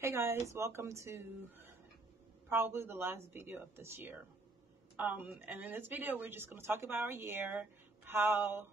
Hey guys, welcome to probably the last video of this year. Um, and in this video, we're just going to talk about our year, how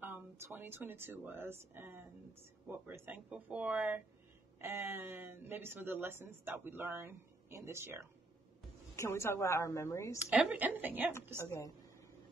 um, 2022 was, and what we're thankful for, and maybe some of the lessons that we learned in this year. Can we talk about our memories? Every anything, yeah. Just, Okay.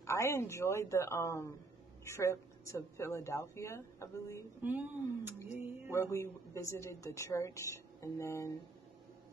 I enjoyed the um trip to Philadelphia, I believe, Mm, yeah, yeah. where we visited the church and then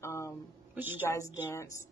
um Which you guys church? danced.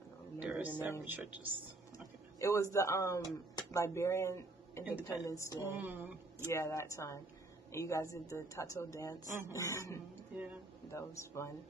I don't There are the several churches. Okay. It was the um Liberian Independence Day. Mm, Yeah, that time. And you guys did the tattoo dance. mhm, mhm. Yeah. that was fun.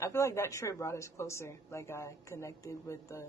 I feel like that trip brought us closer. Like I connected with the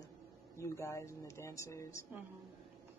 you guys and the dancers Mhm.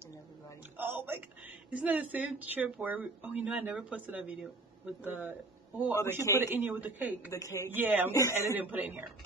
And everybody. Oh my god. Isn't that the same trip where we, oh you know I never posted that video with the oh, Oh, we the should put it in here with the cake. The cake. Yeah, I'm gonna edit it and put it in here.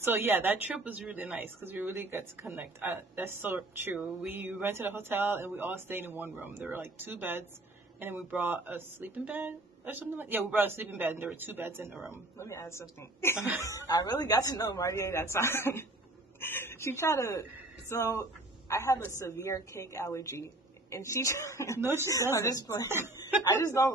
So yeah, that trip was really nice because we really got to connect. Uh, that's so true. We rented a hotel and we all stayed in one room. There were like two beds, and then we brought a sleeping bed or something like. Yeah, we brought a sleeping bed and there were two beds in the room. Let me add something. I really got to know Maria that time. she tried to. So I have a severe cake allergy, and she. No, she doesn't. just playing. I just don't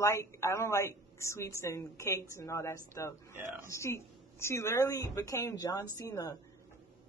like. I don't like sweets and cakes and all that stuff. Yeah. She she literally became John Cena,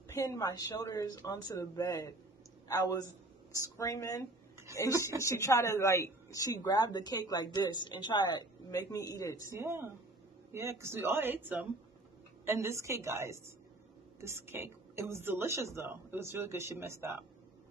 pinned my shoulders onto the bed. I was screaming, and she, she tried to like she grabbed the cake like this and tried to make me eat it. Yeah, yeah, because we mm-hmm. all ate some. And this cake, guys, this cake, it was delicious though. It was really good. She messed up,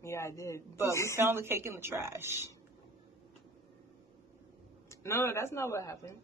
Yeah, I did. but we found the cake in the trash. no, that's not what happened.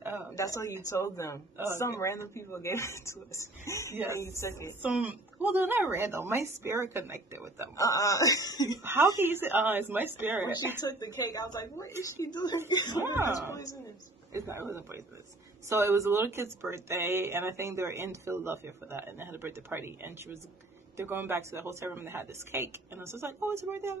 Oh, That's what you told them. Oh, Some okay. random people gave it to us. yes. And you took it. Some well, they're not random. My spirit connected with them. Uh uh How can you say, "Uh, it's my when spirit"? she took the cake, I was like, "What is she doing? Yeah. poisonous." It's not. It wasn't poisonous. So it was a little kid's birthday, and I think they were in Philadelphia for that, and they had a birthday party, and she was. They're going back to the hotel room and they had this cake. And I was just like, oh, it's a birthday, happy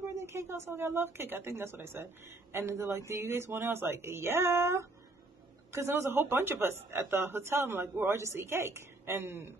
birthday cake. I was like, I love cake. I think that's what I said. And then they're like, do you guys want it? I was like, yeah. Because there was a whole bunch of us at the hotel. I'm like, we're all just eat cake. And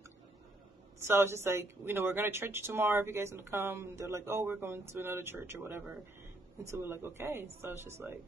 so I was just like, you know, we're going to church tomorrow if you guys want to come. And they're like, oh, we're going to another church or whatever. And so we're like, okay. So I was just like,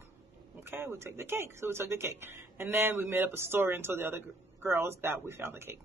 okay, we'll take the cake. So we took the cake. And then we made up a story and told the other girls that we found the cake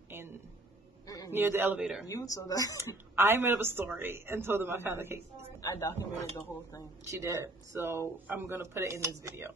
near the elevator. You told that. I made up a story and told them I found the cake. I documented the whole thing. She did. So I'm gonna put it in this video.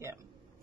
Yeah,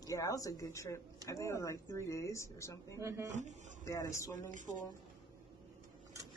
Yeah, that was a good trip. I think it was like three days or something. Mm-hmm. They had a swimming pool.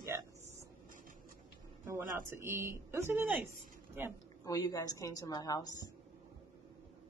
Yes. We went out to eat. It was really nice. Yeah. Well, you guys came to my house,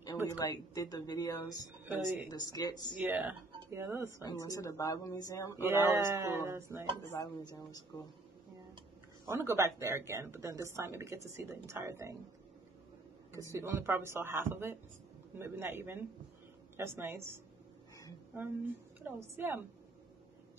and we like did the videos, Oh, the, the skits. Yeah. Yeah, that was fun. We fun went too. to the Bible Museum. Oh, yeah, that was cool. that was nice. The Bible Museum was cool. Yeah. I want to go back there again, but then this time maybe get to see the entire thing. Because we only probably saw half of it. Maybe not even. That's nice. Um, what else? Yeah.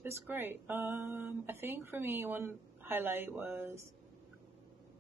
It's great. Um, I think for me, one highlight was,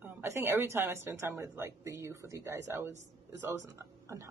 um, I think every time I spend time with like the youth with you guys, I was, it's always, an, an,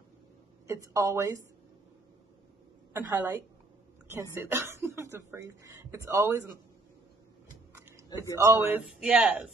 it's always an highlight. Can't say that, the phrase. It's always it's always time. yes.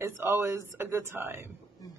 It's always a good time. Mhm.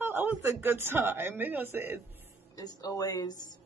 Well, always a good time. Maybe I'll say it's It's always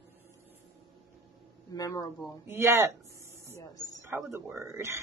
memorable. yes. Yes. Probably the word.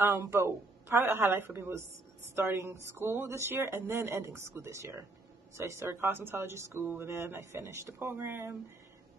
Um, but probably a highlight for me was starting school this year and then ending school this year. So I started cosmetology school and then I finished the program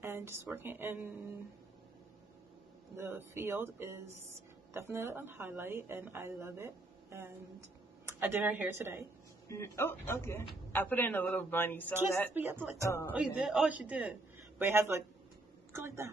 and just working in the field is definitely a highlight and I love it. And I did her hair today. Mm-hmm. Oh, okay. I put in a little bunny, saw Just that? have to like. Oh, Oh, you did. Oh, she did. But it has like go like that.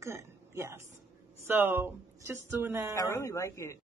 Good. Yes. So just doing that. I really like it.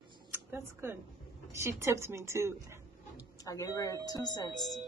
That's good. She tipped me too. I gave her two cents.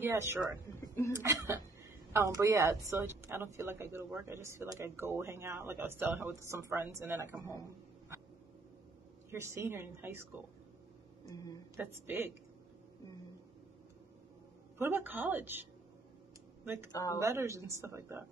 Yeah, sure. um, but yeah, so I don't feel like I go to work. I just feel like I go hang out. Like I was telling her with some friends, and then I come home. You're senior in high school. Mm-hmm. That's big. Mm-hmm. What about college? like Oh. letters and stuff like that.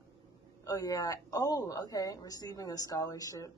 Oh yeah. Oh, okay. Receiving a scholarship.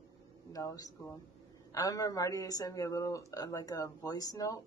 That was cool. I remember Marty sent me a little, uh, like a voice note,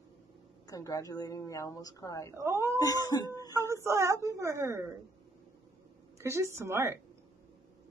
congratulating me. I almost cried. Oh, I was so happy for her. Cause she's smart.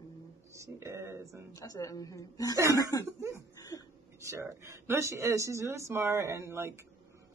Mhm. She is, and I said, mm-hmm. sure. No, she is. She's really smart and like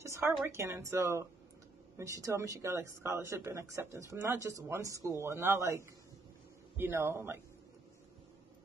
just hardworking. And so when she told me she got like scholarship and acceptance from not just one school and not like, you know, like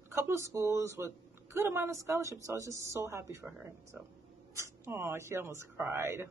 a couple of schools with good amount of scholarships. So I was just so happy for her. So, oh, she almost cried.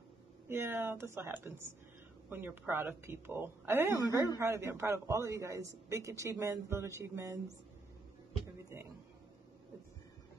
Yeah, that's what happens when you're proud of people. I think I'm very proud of you. I'm proud of all of you guys. Big achievements, little achievements, everything.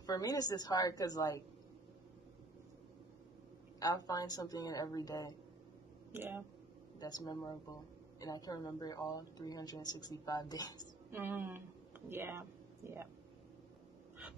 For me, this is hard because, like, I find something in every day Yeah. that's memorable, and I can remember it all 365 days. Mm, yeah, yeah.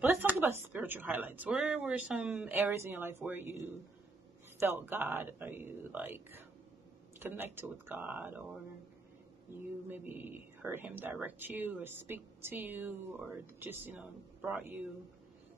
But let's talk about spiritual highlights. Where were some areas in your life where you felt God? Are you like connected with God, or you maybe heard Him direct you, or speak to you, or just you know brought you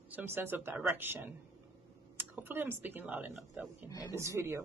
some sense of direction? Hopefully, I'm speaking loud enough that we can hear this video.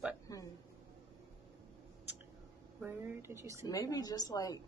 But hmm, where did you see? Maybe God? just like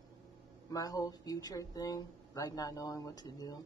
my whole future thing, like not knowing what to do.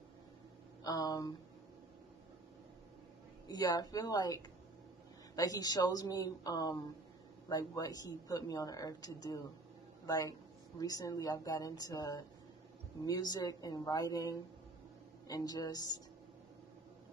Um, yeah, I feel like like he shows me um like what he put me on earth to do. Like recently, I've got into music and writing and just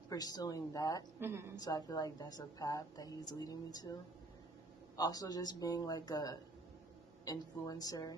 pursuing that. Mhm. So I feel like that's a path that he's leading me to. Also, just being like a influencer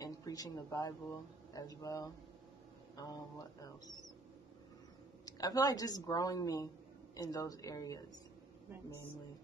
and preaching the Bible as well. Um, what else? I feel like just growing me in those areas Nice. mainly.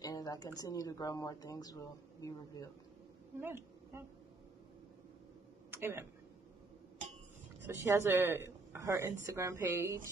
Yes. And as I continue to grow, more things will be revealed. Amen. Amen. So she has her her Instagram page.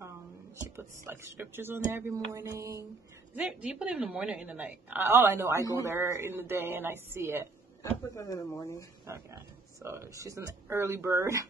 Um, she puts like scriptures on there every morning. Is there, do you put it in the morning or in the night? I, all I know, I go there in the day and I see it. I put them in the morning. Okay. So she's an early bird.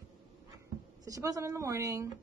So she puts them in the morning.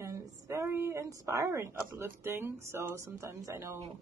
And it's very inspiring, uplifting. So sometimes I know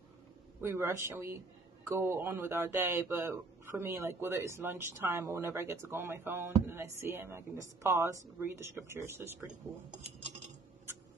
we rush and we go on with our day, but for me, like whether it's lunchtime or whenever I get to go on my phone and I see him, I can just pause, read the scriptures. So it's pretty cool.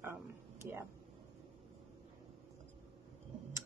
Um, yeah.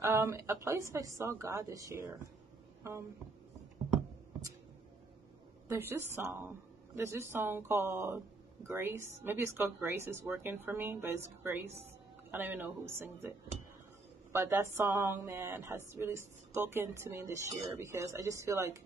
Um, a place I saw God this year. Um, there's this song. There's this song called Grace. Maybe it's called Grace is Working for Me, but it's Grace. I don't even know who sings it. But that song, man, has really spoken to me this year because I just feel like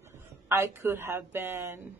I could have been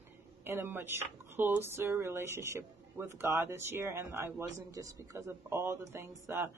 in a much closer relationship with God this year, and I wasn't just because of all the things that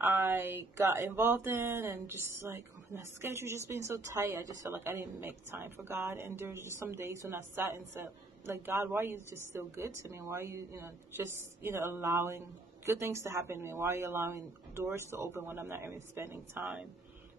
I got involved in, and just like my schedule just being so tight, I just felt like I didn't make time for God. And there was just some days when I sat and said, like, God, why are you just so good to me? Why are you, you know, just, you know, allowing good things to happen to me? Why are you allowing doors to open when I'm not even spending time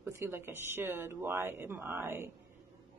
with you like I should? Why am I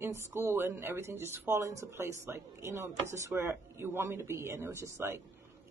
in school and everything just falling into place? Like, you know, this is where you want me to be. And it was just like,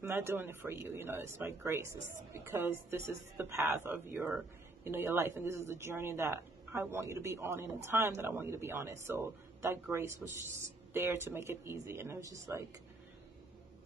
I'm not doing it for you. You know, it's my grace. It's because this is the path of your, you know, your life. And this is the journey that I want you to be on in a time that I want you to be on it. So that grace was there to make it easy. And it was just like,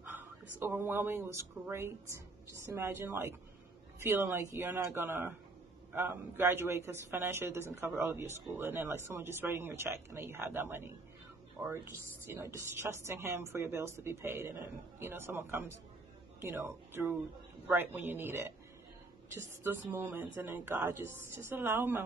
it was overwhelming. It was great. Just imagine like feeling like you're not gonna um, graduate because financially it doesn't cover all of your school, and then like someone just writing your check, and then you have that money, or just you know just trusting him for your bills to be paid, and then you know someone comes, you know through right when you need it. Just those moments, and then God just just allow my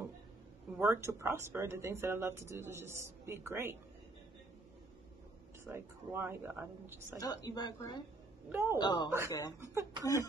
work to prosper, the things that I love to do to just be great. Like why God? I'm just like Oh, you back cry? no. Oh, okay.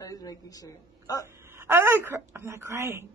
I was making sure. I'm not. Cry- I'm not crying.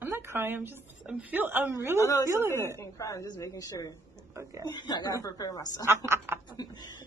I'm not crying. I'm just. I'm feel. I'm Oh, really no, feeling it. Can cry. I'm just making sure. Okay. I gotta prepare myself.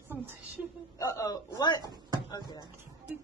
Some tissue. Uh oh. What? Okay.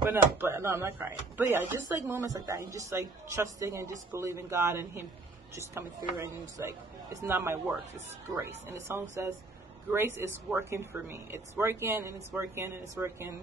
but no, but no, I'm not crying. But yeah, just like moments like that, and just like trusting and just believing God and Him just coming through and it's like it's not my work, it's grace. And the song says, Grace is working for me. It's working and it's working and it's working.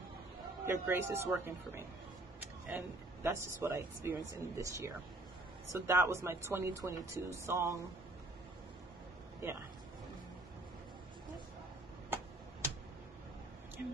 Your grace is working for me. And that's just what I experienced in this year. So that was my 2022 song. Yeah.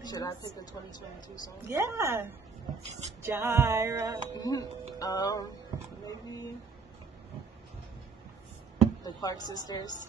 Should I pick a 2022 song? Yeah. Gyra. Um, maybe the Clark sisters.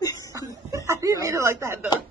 I didn't mean it like that though.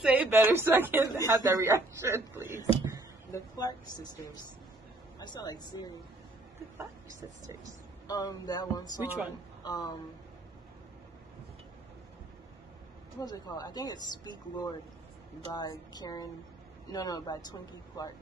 Say better so I can have that reaction, please. The Clark sisters. I sound like Siri. The Clark sisters. Um, that one song. Which one? Um, what's it called? I think it's "Speak Lord" by Karen. No, no, by Twinkie Clark.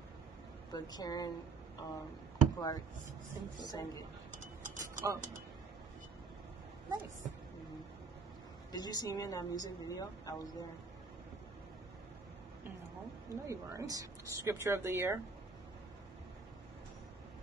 But Karen um, Clark Sing sang it. Oh. Nice. Did you see me in that music video? I was there. No, no, you weren't. Scripture of the year.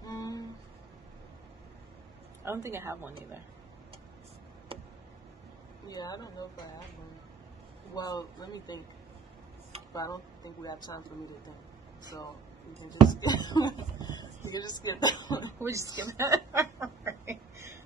Mm, I don't think I have one either. yeah, I don't know if I have one. Well, let me think. But I don't think we have time for me to think. So we can just skip. we can just skip that one. We're just skipping it.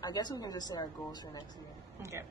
I guess we can just say our goals for next year. okay.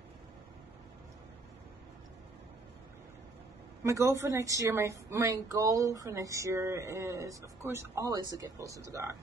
My goal for next year, my my goal for next year is, of course, always to get closer to God.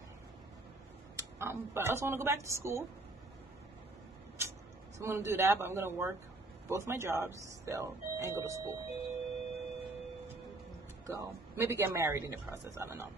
Um, but I also want to go back to school. So I'm gonna do that, but I'm gonna work both my jobs still and go to school. Go. Maybe get married in the process. I don't know.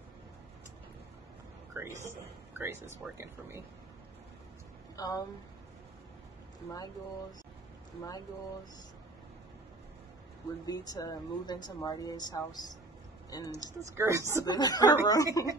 Grace. Grace is working for me. Um, my goals, my goals would be to move into Martier's house and This girl's room.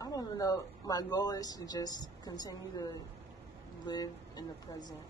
I don't even know. My goal is to just continue to live in the present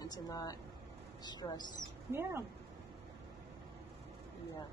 and to not stress. Yeah. Yeah.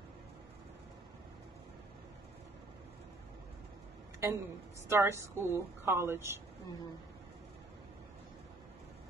And start school, college, hmm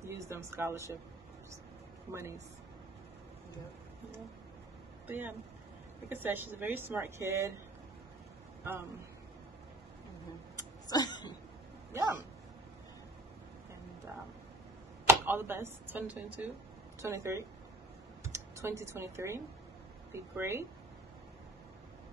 use them scholarship monies. Yep. Yeah. But yeah, like I said, she's a very smart kid. Um, hmm so, yeah. And um, all the best 2022, 23, 2023. Be great.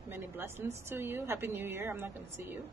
Many blessings to you. Happy New Year. I'm not going to see you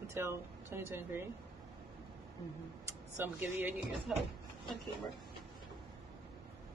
until 2023. Hmm So I'm to give you a New Year's hug on camera.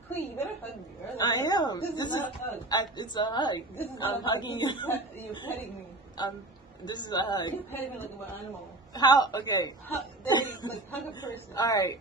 Queen, you better hug me. Right? I am. This, This is is- not a hug. I, it's a hug. This is I'm not a hug. hugging you. This is pet- You're petting me. Um, this is a hug. You're petting me like an animal. How? Okay. Hug, there like, hug a person. All right.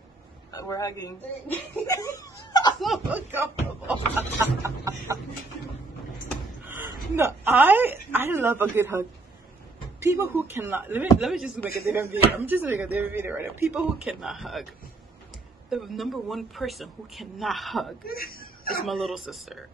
Uh, we're hugging. So uncomfortable. no, I I love a good hug. People who cannot let me let me just make a different video. I'm just making a different video right now. People who cannot hug. The number one person who cannot hug is my little sister.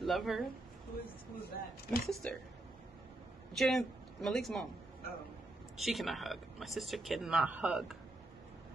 Love her. Who is, who is that? My sister. Jen Malik's mom. Oh. She cannot hug. My sister cannot hug.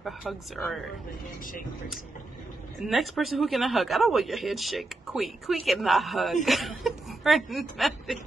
Her hugs are handshake person. Next person who cannot hug. I don't want your handshake. Queen. Queen cannot hug. For nothing.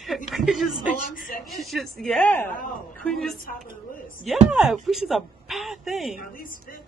Queen just, Oh, I'm second? she's just, yeah. Wow. Queen the top of the list. yeah. Which is a bad thing. At least fifth.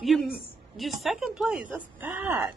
You, you're second place. That's bad.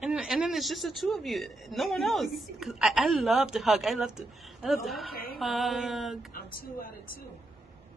And and then it's just the two of you. No one else. Cause I, I love to hug. I love to. I love to Okay. hug. I'm two out of two.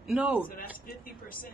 No. So that's 50%.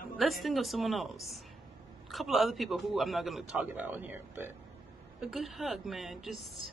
I'm Let's think of someone else. A couple of other people who I'm not gonna talk about in here, but a good hug, man. Just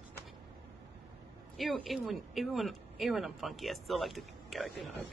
even even when even when even when I'm funky, I still like to get a good hug.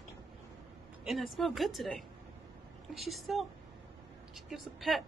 And I smell good today. And she still she gives a pet,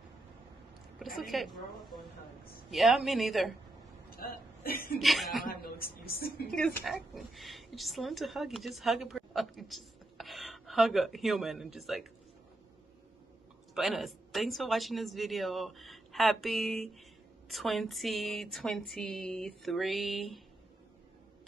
but it's I okay. didn't grow up on hugs. Yeah, me neither. Uh, I don't have no excuse. exactly. You just learn to hug. You just hug a person. You just hug a human and just like. But anyways, thanks for watching this video. Happy 2023.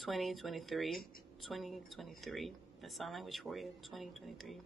2023. 2023. That's sign language for you. 2023.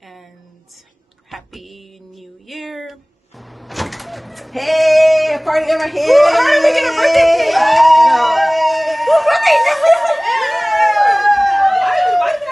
And Happy New Year. Hey, party over here. Who are we making a birthday cake? Whose birthday is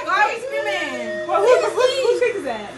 Why are we screaming? Well, who, who, whose cake is that?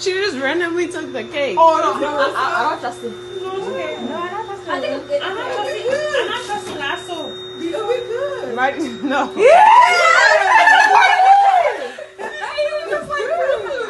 She just randomly took the cake. Oh, no, no, I, I, I don't trust it. okay. No, I don't trust it. I think it, I'm not trusting. I'm not trusting It'll be good. Right? No.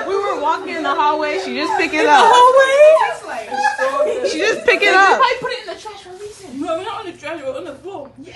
We were walking in the hallway. She just picked it up. The hallway. She just picked it up. Probably put it in the trash for a reason. No, we're not on the trash. We're on the floor. Cake